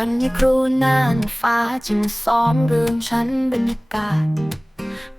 วันนี้ครูน่านฟ้าจึงซ้อมเรื่องฉันบรรยากาศ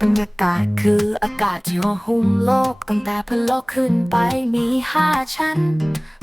บรรยากาศคืออากาศที่ห่อหุ้มโลกตั้งแต่พื้นโลกขึ้นไปมีห้าชั้น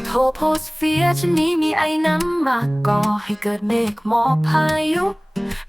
โทโพสเฟียร์ชั้นนี้มีไอ้น้ำมาก่อให้เกิดเมฆหมอกพายุ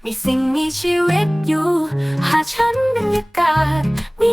มีสิ่งมีชีวิตอยู่ หาชั้นบรรยากาศมี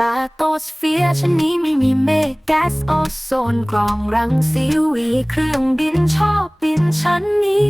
ตาโตสเฟียร์ชั้นนี้ไม่มีเมฆแก๊สโอโซนกรองรังสีวีเครื่องบินชอบบินชั้นนี้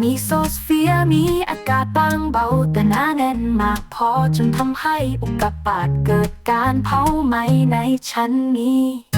มีโซสเฟียร์มีอากาศบางเบาแต่หนาแน่นมากพอจนทำให้อุกกาบาตเกิดการเผาไหม้ในชั้นนี้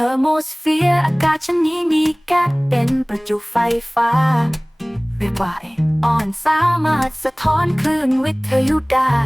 ทอร์โมสเฟียร์อากาศชั้นนี้มีแก๊สเป็นประจุไฟฟ้า เรียกว่าไอออนสามารถสะท้อนคลื่นวิทยุได้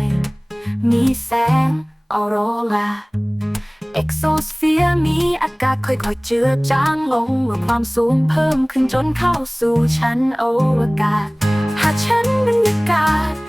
มีแสงออโรราเอ็กโซสเฟียร์มีอากาศค่อยๆเจือจางลงเมื่อความสูงเพิ่มขึ้นจนเข้าสู่ชั้นอวกาศ หากชั้นบรรยากาศ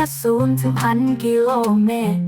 ยะศูนย์ถึงพันกิโลเมตร